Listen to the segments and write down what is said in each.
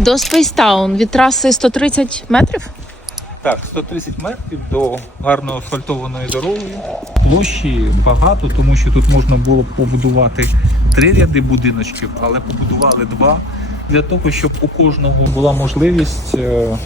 До Спейстаун від траси 130 метрів. Так, 130 метрів до гарно асфальтованої дороги. Площі багато, тому що тут можна було побудувати три ряди будиночків, але побудували два для того, щоб у кожного була можливість е,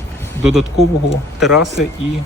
додаткового тераси і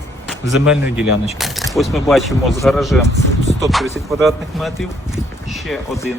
земельної діляночки. Ось ми бачимо з гаражем 130 квадратних метрів, ще один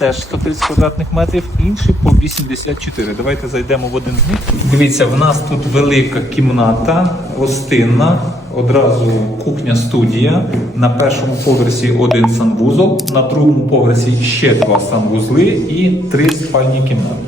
теж 130 квадратних метрів, інший по 84. Давайте зайдемо в один з них. Дивіться, в нас тут велика кімната, гостинна, одразу кухня-студія. На першому поверсі один санвузол, на другому поверсі ще два санвузли і три спальні кімнати.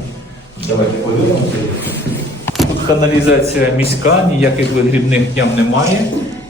Давайте подивимося. Тут каналізація міська, ніяких вигрібних ям немає.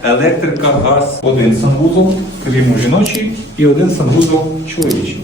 Електрика, газ, один санвузол, крім жіночий, і один санвузол чоловічий.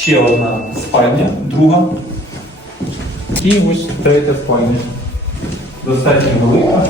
Ще одна спальня, друга. І ось третя спальня. Достатньо велика,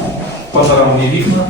панорамні вікна.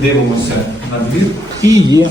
Дивимося на двір. І є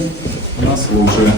у нас лоджія.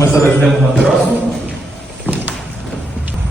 Ми зараз йдемо на терасу.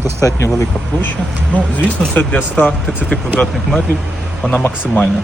Достатньо велика площа. Ну, звісно, це для 130 квадратних метрів. Вона максимальна.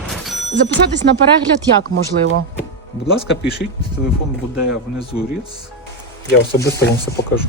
Записатись на перегляд як можливо? Будь ласка, пишіть, телефон буде внизу різ. Я особисто вам все покажу.